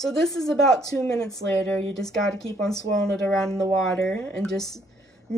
So this is about two minutes later. You just got to keep on swirling it around in the water and just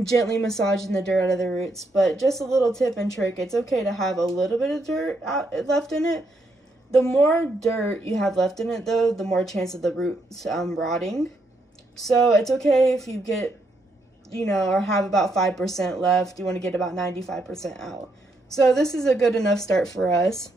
gently massaging the dirt out of the roots. But just a little tip and trick, it's okay to have a little bit of dirt out, left in it. The more dirt you have left in it, though, the more chance of the roots um, rotting. So it's okay if you get, you know, or have about 5% left. You want to get about 95% out. So this is a good enough start for us.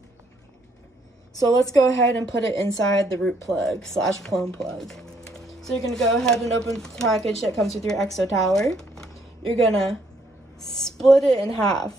So let's go ahead and put it inside the root plug slash clone plug. So you're gonna go ahead and open the package that comes with your Exo Tower. You're gonna split it in half.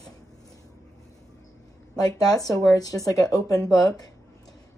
Like that, so where it's just like an open book.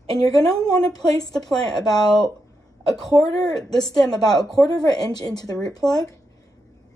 And you're gonna wanna place the plant about a quarter, the stem about a quarter of an inch into the root plug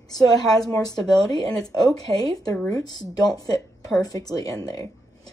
so it has more stability and it's okay if the roots don't fit perfectly in there.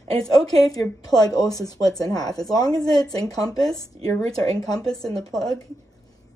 And it's okay if your plug also splits in half. As long as it's encompassed, your roots are encompassed in the plug,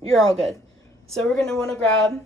you're all good. So we're going to want to grab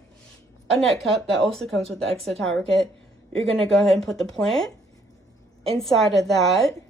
a net cup that also comes with the Exo Tower kit. You're going to go ahead and put the plant inside of that.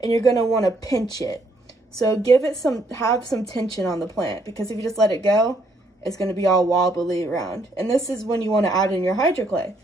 And you're going to want to pinch it. So give it some, have some tension on the plant. Because if you just let it go, it's going to be all wobbly around. And this is when you want to add in your hydroclay.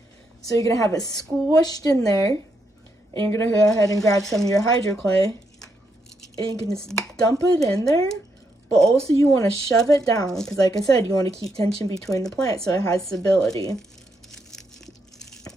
So you're going to have it squished in there and you're gonna go ahead and grab some of your hydroclay and you can just dump it in there. But also you want to shove it down because like I said you want to keep tension between the plants so it has stability.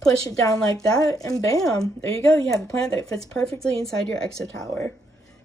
Push it down like that and bam there you go. You have a plant that fits perfectly inside your exo tower.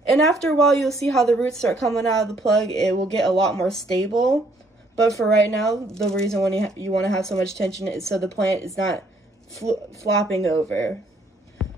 And after a while you'll see how the roots start coming out of the plug. It will get a lot more stable. But for right now the reason when you, you want to have so much tension is so the plant is not fl flopping over